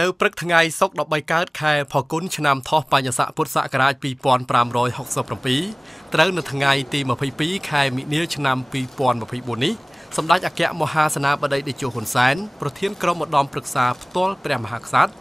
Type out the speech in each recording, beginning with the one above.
នៅព្រឹកថ្ងៃសុក្រ13កើតខែផល្គុនឆ្នាំថោះបញ្ញស័កពុទ្ធសករាជ2567ត្រូវនៅថ្ងៃទី22ខែមិនិនាឆ្នាំ2024នេះសម្ដេចអគ្គមហាសេនាបតីតេជោហ៊ុនសែនប្រធានក្រុមឧត្តមប្រឹក្សាផ្ទាល់ព្រះមហាក្សត្រ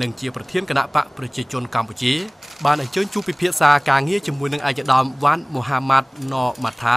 និងជាប្រធានគណៈបកប្រជាជនកម្ពុជាបានអញ្ជើញជួបពិភាក្សាការងារជាមួយនឹងឯកឧត្តមវ៉ាន់មូហាម៉ាត់ណម៉ាថា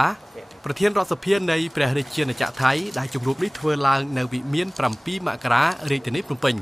ប្រធានរដ្ឋសភានៃព្រះរាជាណាចក្រថៃដែលជំនួបនេះធ្វើឡើងនៅវិមាន7មករារាជធានីភ្នំពេញ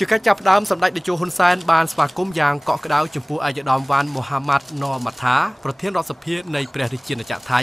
ជាការចាប់ផ្ដើមសម្ដេចតេជោហ៊ុនសែនបានស្វាគមន៍យ៉ាងកក់ក្ដៅចំពោះឯកឧត្តមវ៉ាន់មូហាម៉ាត់ណម៉ាថាប្រធានរដ្ឋសភានៃព្រះរាជាណាចក្រថៃ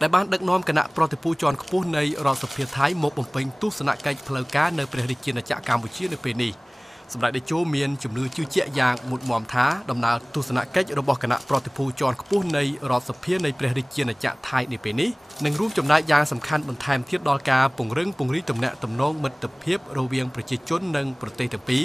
ដែលបានដឹកនាំគណៈប្រតិភូជាន់ខ្ពស់នៃរដ្ឋសភាថៃមកបំពេញទស្សនកិច្ចផ្លូវការនៅព្រះរាជាណាចក្រកម្ពុជានៅពេលនេះ។ សម្ដេចតេជោមានជំនឿជឿជាក់យ៉ាងមុតមមថាដំណើរទស្សនកិច្ចរបស់គណៈប្រតិភូជាន់ខ្ពស់នៃរដ្ឋសភានៃព្រះរាជាណាចក្រថៃនាពេលនេះនឹងរួមចំណែកយ៉ាងសំខាន់បន្ថែមទៀតដល់ការពង្រឹងពង្រីកទំនាក់ទំនងមិត្តភាពរវាងប្រជាជននិងប្រទេសទាំងពីរ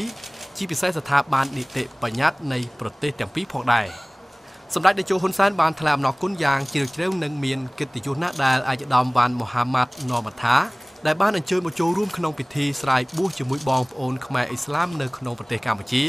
ជាពិសេសស្ថាប័ននីតិបញ្ញត្តិនៃប្រទេសទាំងពីរផងដែរសម្ដេចតេជោហ៊ុនសែនបានថ្លែងអំណរគុណយ៉ាងជ្រាលជ្រៅនិងមានកិត្តិយសណាស់ដែលអាយដាមវ៉ាន់មូហាម៉ាត់ណូម៉ាថា ដែលបានអញ្ជើញមកចូលរួមក្នុងពិធីស្រែកបួសជាមួយបងប្អូនខ្មែរអ៊ីស្លាមនៅក្នុងប្រទេសកម្ពុជា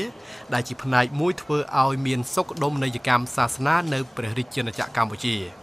ដែលជាផ្នែកមួយធ្វើឲ្យមានសុខដុមនីយកម្មសាសនានៅព្រះរាជាណាចក្រកម្ពុជា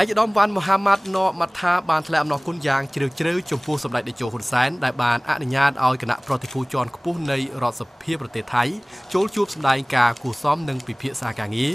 ឯកឧត្តមវ៉ាន់មូហាម៉ាត់ណូម៉ាថាបានថ្លែងអំណរគុណយ៉ាងជ្រាលជ្រៅចំពោះសម្ដេចតេជោហ៊ុនសែនដែលបានអនុញ្ញាតឲ្យគណៈប្រតិភូជាន់ខ្ពស់នៃរដ្ឋសភាប្រទេសថៃចូលជួបសម្ដែងការគូសមនិងពិភាក្សាការងារ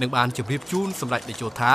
និងបានជម្រាបជូនសម្ដេចតេជោថា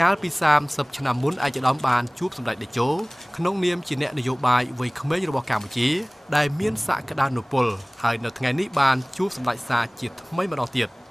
កាលពី30ឆ្នាំមុនឯកឧត្តមបានជួបសម្ដេចតេជោក្នុងនាមជាអ្នកនយោបាយវ័យក្មេងរបស់កម្ពុជា ដែលមានសក្តានុពលហើយនៅថ្ងៃនេះបានជួបសម្ដេចសាជាថ្មីម្ដងទៀត។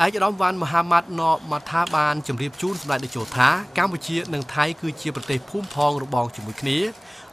ឯកឧត្តមវ៉ាន់មហាម៉ាត់ណម៉ាថាបានជម្រាបជូនសម្ដេចតេជោថាកម្ពុជានិងថៃគឺជាប្រទេសភូមិផងរបងជាមួយគ្នា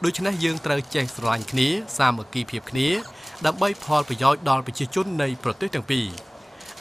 ដូច្នេះយើងត្រូវចេះស្រឡាញ់គ្នាសាមគ្គីភាពគ្នាដើម្បីផលប្រយោជន៍ដល់ប្រជាជននៃប្រទេសទាំងពីរ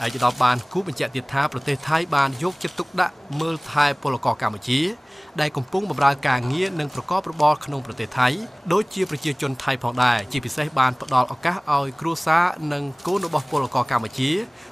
ឯកឧត្តមបានគូបញ្ជាក់ទៀតថាប្រទេសថៃបានយកចិត្តទុកដាក់មើលថែពលករកម្ពុជា ដែលកំពុងបម្រើការងារនិងប្រកបរបរក្នុងប្រទេសថៃដូចជាប្រជាជនថៃផងដែរជាពិសេសបានផ្ដល់ឱកាសឲ្យគ្រួសារនិងកូនរបស់ពលករកម្ពុជា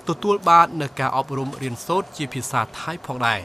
ទទួលបាននូវការអប់រំរៀនសូត្រជាភាសាថៃផងដែរ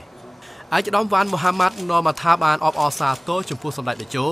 ឯកឧត្តមវ៉ាន់មូហាម៉ាត់ណូម៉ាថាបានអបអរសាទរចំពោះសម្ដេចតេជោ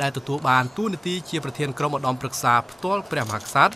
ដែលទទួលបានតួនាទីជាប្រធានក្រុមឧត្តមប្រឹក្សាផ្ទាល់ព្រះមហាក្សត្រ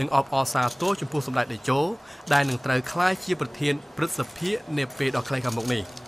និងអបអរសាទរចំពោះសម្ដេចតេជោដែលនឹងត្រូវក្លាយជាប្រធានព្រឹទ្ធសភានាពេលដ៏ខ្លីខាងមុខនេះ។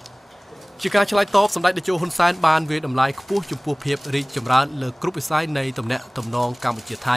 ជាការឆ្លើយតបសម្ដេចតេជោហ៊ុនសែនបានវាយតម្លៃខ្ពស់ចំពោះភាពរីកចម្រើនលើគ្រប់វិស័យនៃទំនាក់ទំនងកម្ពុជាថៃ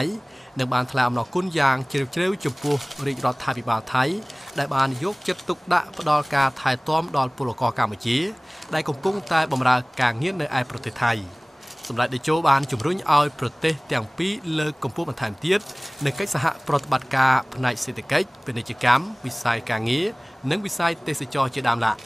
និងបានថ្លែងអំណរគុណយ៉ាងជ្រាលជ្រៅចំពោះរាជរដ្ឋាភិបាលថៃដែលបានយកចិត្តទុកដាក់ផ្ដល់ការថែទាំដល់ពលករកម្ពុជាដែលកំពុងតែបម្រើការងារនៅឯប្រទេសថៃ សម្ដេចតេជោបានជំរុញឲ្យប្រទេសទាំងពីរលើកកម្ពស់បន្ថែមទៀតនៅកិច្ចសហប្រតិបត្តិការផ្នែកសេដ្ឋកិច្ចពាណិជ្ជកម្មវិស័យការងារនិងវិស័យទេសចរជាដើមឡើយ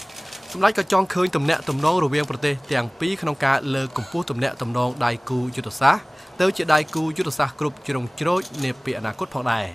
សម្ដេចក៏ចង់ឃើញទំនាក់ទំនងរវាងប្រទេសទាំងពីរក្នុងការលើកកម្ពស់ទំនាក់ទំនងដៃគូយុទ្ធសាស្ត្រទៅជាដៃគូយុទ្ធសាស្ត្រគ្រប់ជ្រុងជ្រោយនាពេលអនាគតផងដែរ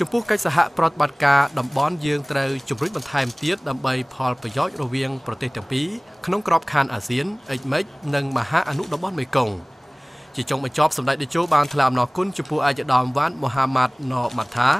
ចំពោះកិច្ចសហប្រតិបត្តិការតំបន់យើងត្រូវជំរុញបន្ថែមទៀតដើម្បីផលប្រយោជន៍រវាងប្រទេសទាំងពីរក្នុងក្របខ័ណ្ឌអាស៊ានអេកមិចនិងមហាអនុតំបន់មេគង្គជាចុងបញ្ចប់សម្ដេចតេជោបានថ្លែងអំណរគុណចំពោះឯកឧត្តមវ៉ាន់មូហាម៉ាត់ណូម៉ាថា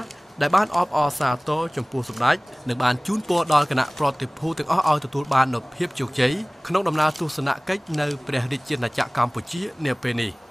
ដែលបានអបអរសាទរចំពោះសម្ដេចនិងបានជូនពរដល់គណៈប្រតិភូទាំងអស់ឲ្យទទួលបាននូវភាពជោគជ័យក្នុងដំណើរទស្សនកិច្ចនៅព្រះរាជាណាចក្រកម្ពុជានាពេលនេះ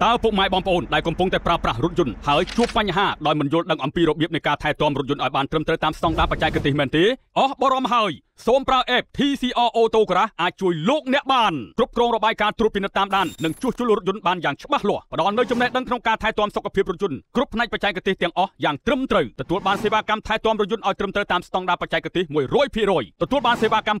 តើពុកម៉ែបងប្អូនដែលកំពុងតែប្រើប្រាស់រថយន្តហើយជួបបញ្ហាដោយមិនយល់ដឹងអំពីរបៀបនៃការថែទាំរថយន្តឲ្យបានត្រឹមត្រូវតាមស្តង់ដារបច្ចេកទេសមែនទេអស់បរមហើយ សូមប្រើ app TCR Auto Garage អាចជួយលោកអ្នកបានគ្រប់គ្រងរបាយការណ៍ត្រួតពិនិត្យតាមដាននិងជួសជុលរថយន្តបានយ៉ាងច្បាស់លាស់ផ្ដល់នូវចំណេះដឹងក្នុងការថែទាំសុខភាពរថយន្តគ្រប់ផ្នែកបច្ចេកទេសទាំងអស់យ៉ាងត្រឹមត្រូវទទួលបានសេវាកម្មថែទាំរថយន្តឲ្យត្រឹមត្រូវតាមស្តង់ដារបច្ចេកទេស100%ទទួលបានសេវាកម្ម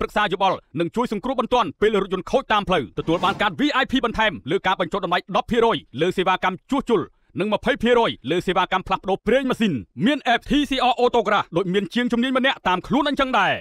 ប្រឹក្សាយោបល់និងជួយសង្គ្រោះបន្ទាន់ពេលរថយន្តខូចតាមផ្លូវទទួលបានការ VIP បន្ថែមលើការបញ្ចុះតម្លៃ10%លើសេវាកម្មជួសជុលនិង20%លើសេវាកម្មផ្លាស់ប្ដូរប្រេងម៉ាស៊ីនមាន app TCR Autograph ដូចមានជាងជំនាញម្នាក់តាមខ្លួនអញ្ចឹងដែរ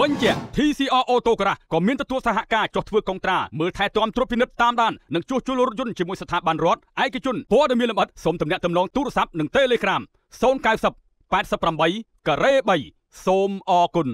បញ្ជាក់ TCR Auto Garage ក៏មានទទួលសហការចុះធ្វើកុងត្រាមើលថែទាំត្រួតពិនិត្យតាមដាននិងជួសជុលរថយន្តជាមួយស្ថាប័នរដ្ឋឯកជនព័ត៌មានលម្អិតសូមទំនាក់ទំនងទូរស័ព្ទនិង Telegram 090 88ការ៉េ3សូមអរគុណ